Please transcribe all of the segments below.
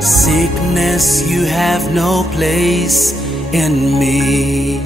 Sickness, you have no place in me.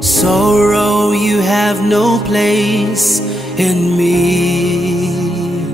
Sorrow, you have no place in me.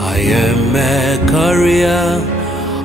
I am a courier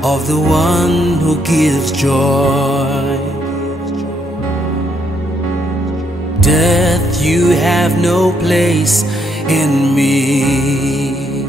of the one who gives joy. Death, you have no place in me.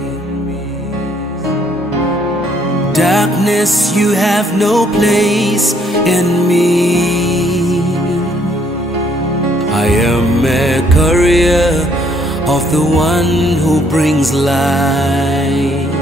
Darkness, you have no place in me. I am a courier of the one who brings light.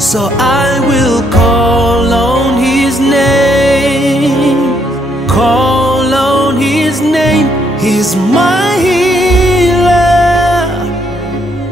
So I will call on his name, call on his name. He's my healer,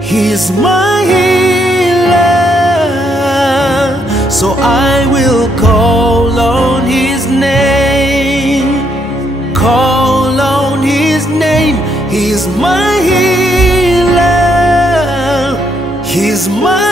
he's my healer. So I will call on his name, call on his name. He's my healer, he's my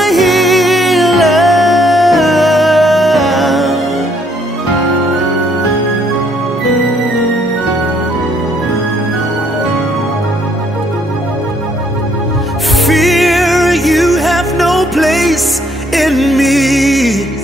place in me.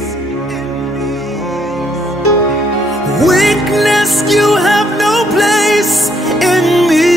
Weakness, you have no place in me.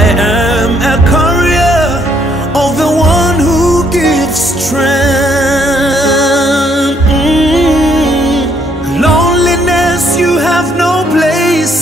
I am a courier of the one who gives strength. Mm. Loneliness, you have no place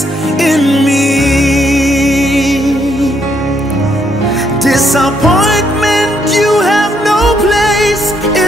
Disappointment, you have no place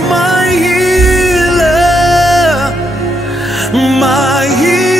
my healer. My healer.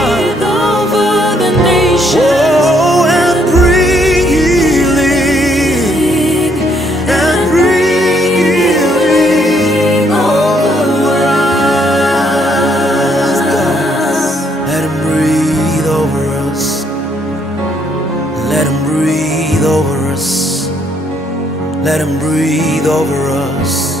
Let him breathe over us.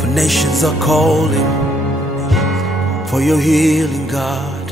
For nations are calling for your healing, God.